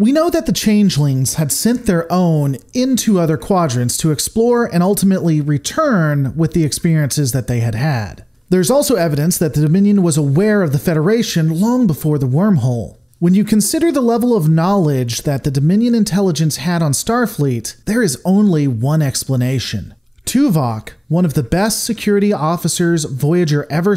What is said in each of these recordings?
We know that the changelings had sent their own into other quadrants to explore and ultimately return with the experiences that they had had. There's also evidence that the Dominion was aware of the Federation long before the wormhole. When you consider the level of knowledge that the Dominion intelligence had on Starfleet, there is only one explanation. Tuvok, one of the best security officers Voyager ever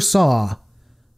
saw,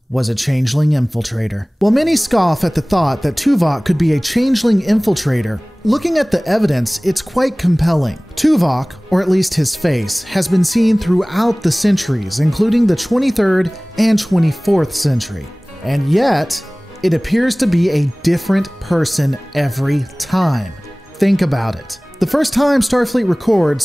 was a changeling infiltrator. While many scoff at the thought that Tuvok could be a changeling infiltrator, looking at the evidence, it's quite compelling. Tuvok, or at least his face, has been seen throughout the centuries, including the 23rd and 24th century. And yet, it appears to be a different person every time. Think about it. The first time Starfleet records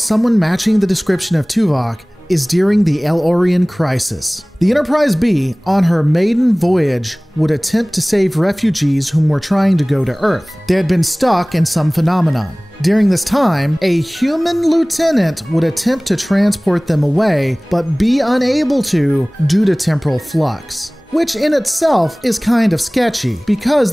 someone matching the description of Tuvok is during the El-Aurian crisis. The Enterprise B, on her maiden voyage, would attempt to save refugees whom were trying to go to Earth. They had been stuck in some phenomenon. During this time, a human lieutenant would attempt to transport them away, but be unable to due to temporal flux which in itself is kind of sketchy, because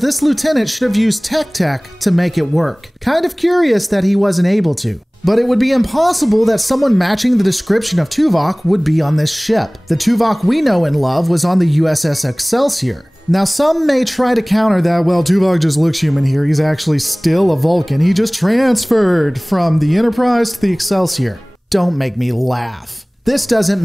this lieutenant should have used Tech Tech to make it work. Kind of curious that he wasn't able to. But it would be impossible that someone matching the description of Tuvok would be on this ship. The Tuvok we know and love was on the USS Excelsior. Now, some may try to counter that, well, Tuvok just looks human here. He's actually still a Vulcan. He just transferred from the Enterprise to the Excelsior. Don't make me laugh. This doesn't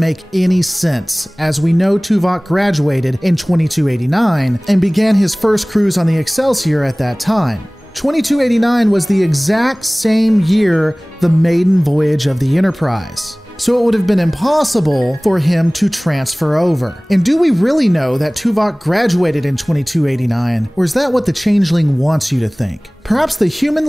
make any sense, as we know Tuvok graduated in 2289 and began his first cruise on the Excelsior at that time. 2289 was the exact same year the maiden voyage of the Enterprise. So it would have been impossible for him to transfer over. And do we really know that Tuvok graduated in 2289, or is that what the Changeling wants you to think? Perhaps the human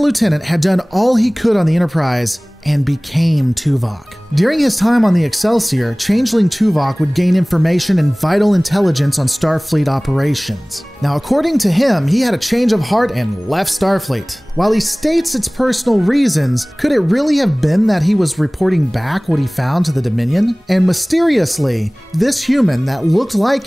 lieutenant had done all he could on the Enterprise and became Tuvok. During his time on the Excelsior, Changeling Tuvok would gain information and vital intelligence on Starfleet operations. Now, according to him, he had a change of heart and left Starfleet. While he states its personal reasons, could it really have been that he was reporting back what he found to the Dominion? And mysteriously, this human that looked like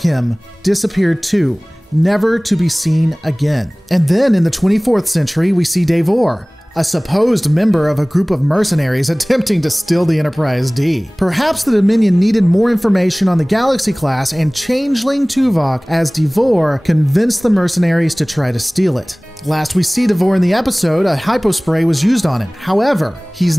him disappeared too, never to be seen again. And then in the 24th century, we see Devor, a supposed member of a group of mercenaries attempting to steal the Enterprise D. Perhaps the Dominion needed more information on the Galaxy class, and Changeling Tuvok as Devor convinced the mercenaries to try to steal it. Last we see Devor in the episode, a hypospray was used on him. However, he's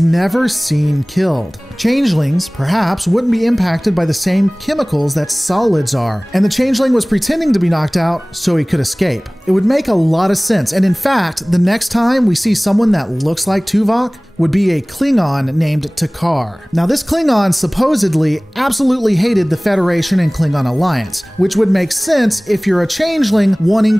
never seen killed. Changelings, perhaps, wouldn't be impacted by the same chemicals that solids are, and the changeling was pretending to be knocked out so he could escape. It would make a lot of sense, and in fact, the next time we see someone that looks like Tuvok, would be a Klingon named T'Kar. Now, this Klingon supposedly absolutely hated the Federation and Klingon alliance, which would make sense if you're a changeling wanting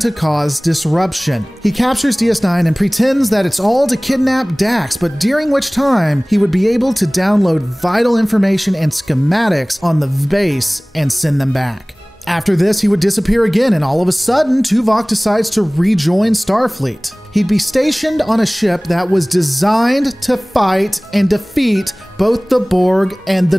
to cause disruption. He captures DS9 and pretends that it's all to kidnap Dax, but during which time he would be able to download vital information and schematics on the base and send them back. After this, he would disappear again, and all of a sudden, Tuvok decides to rejoin Starfleet. He'd be stationed on a ship that was designed to fight and defeat both the Borg and the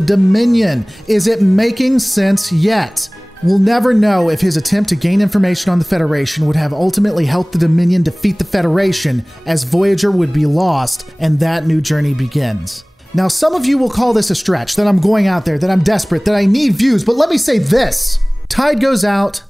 Dominion. Is it making sense yet? We'll never know if his attempt to gain information on the Federation would have ultimately helped the Dominion defeat the Federation, as Voyager would be lost and that new journey begins. Now, some of you will call this a stretch, that I'm going out there, that I'm desperate, that I need views, but let me say this tide goes out,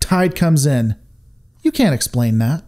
tide comes in. You can't explain that.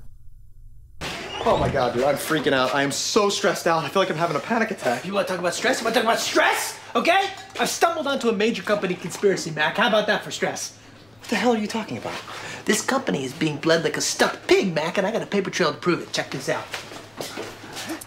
Oh my god, dude, I'm freaking out. I am so stressed out. I feel like I'm having a panic attack. You want to talk about stress? You want to talk about stress? Okay? I've stumbled onto a major company conspiracy, Mac. How about that for stress? What the hell are you talking about? This company is being bled like a stuffed pig, Mac, and I got a paper trail to prove it. Check this out.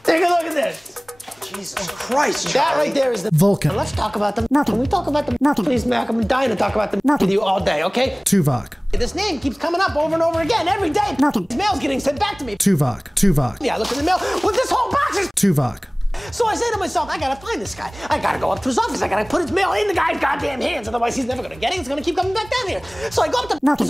Take a look at this. Jesus Christ, That right there is the Vulcan. Let's talk about the Vulcan. Can we talk about the Vulcan? Please, Mac, I'm dying to talk about the Vulcan with you all day, okay? Tuvok. This name keeps coming up over and over again every day. Vulcan. This mail's getting sent back to me. Tuvok. Tuvok. Yeah, I look in the mail. Well, this whole box is Tuvok. So I say to myself, I gotta find this guy. I gotta go up to his office. I gotta put his mail in the guy's goddamn hands. Otherwise, he's never gonna get it. It's gonna keep coming back down here. So I go up to his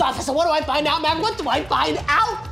office, and what do I find out, man? What do I find out?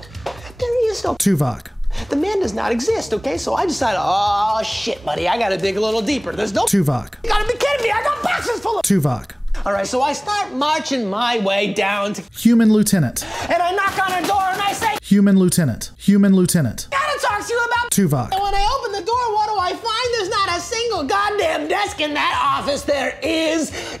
There he is, no. Tuvok. The man does not exist, okay? So I decided, oh shit, buddy, I gotta dig a little deeper. There's no. Tuvok. You gotta be kidding me! I got boxes full of. Tuvok. All right, so I start marching my way down to. Human Lieutenant. And I knock on her door and I say, Human Lieutenant. Human Lieutenant. Got it talks to you about Tuvok. And when I open the door, what do I find? There's not a single goddamn desk in that office. There is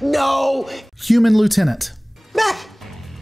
no. Human lieutenant. Mac,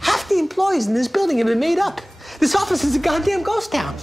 half the employees in this building have been made up. This office is a goddamn ghost town.